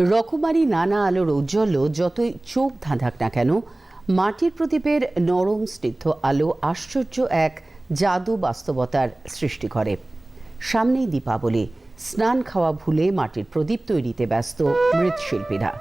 রকমারি নানা আলোর ঔজ্জ্বল্য যতই চোখ ধাঁধাক না কেন, মাটির প্রদীপের নরম স্নিগ্ধ আলো আশ্চর্য এক জাদু বাস্তবতার সৃষ্টি করে। সামনেই দীপাবলি, স্নান খাওয়া ভুলে মাটির প্রদীপ তৈরিতে ব্যস্ত মৃৎশিল্পীরা।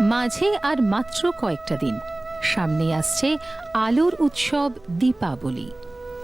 মাঝে আর মাত্র কয়েকটা দিন সামনে আসছে আলোর উৎসব দীপাবলি।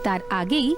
তার আগেই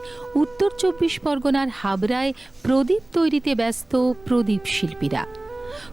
উত্তর চব্বিশ পরগনার হাবড়ায় প্রদীপ তৈরিতে ব্যস্ত প্রদীপ শিল্পীরা।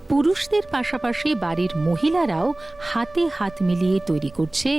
পুরুষদের পাশাপাশি বাড়ির মহিলারাও হাতে হাত মিলিয়ে তৈরি করছে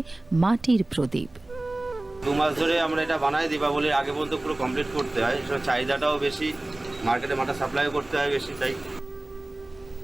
মাটির প্রদীপ। দু মাস ধরে আমরা এটা বানাই দীপাবলির আগে পর্যন্ত পুরো কমপ্লিট করতে হয় চাহিদাটাও বেশি মার্কেটে মাটা সাপ্লাই করতে হয় বেশি তাই।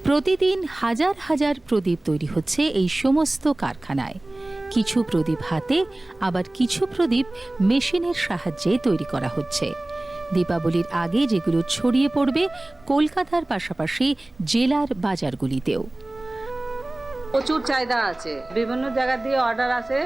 প্রতিদিন হাজার হাজার প্রদীপ তৈরি হচ্ছে এই সমস্ত কারখানায়। কিছু প্রদীপ হাতে আবার কিছু প্রদীপ মেশিনের সাহায্যে তৈরি করা হচ্ছে। দীপাবলির আগে যেগুলো ছড়িয়ে পড়বে কলকাতার পাশাপাশি জেলার বাজারগুলিতেও। প্রচুর চাহিদা আছে। বিভিন্ন জায়গা দিয়ে অর্ডার আছে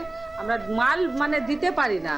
আমরা মাল মানে দিতে পারি না।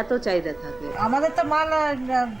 এত চাহিদা থাকে। আমাদের তো মাল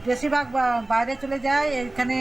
বেশিরভাগ বাইরে চলে যায়। এখানে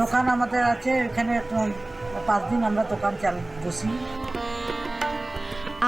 দোকান আমাদের আছে। এখানে পাঁচ দিন আমরা দোকান চাল বসি।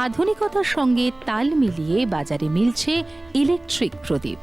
আধুনিকতার সঙ্গে তাল মিলিয়ে বাজারে মিলছে ইলেকট্রিক প্রদীপ।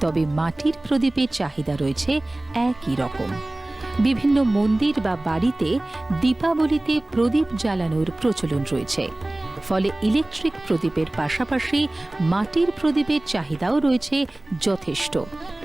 তবে মাটির প্রদীপের চাহিদা রয়েছে একই রকম। বিভিন্ন মন্দির বা বাড়িতে দীপাবলিতে প্রদীপ জ্বালানোর প্রচলন রয়েছে। ফলে ইলেকট্রিক প্রদীপের পাশাপাশি মাটির প্রদীপের চাহিদাও রয়েছে যথেষ্ট।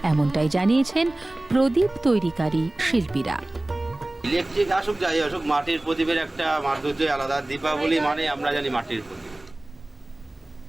এমনটাই জানিয়েছেন প্রদীপ তৈরিকারী শিল্পীরা। ইলেকট্রিক আসুক, যাই আসুক, মাটির প্রদীপের একটা মাধুর্য আলাদা। দীপাবলি মানে আমরা জানি মাটির প্রদীপ।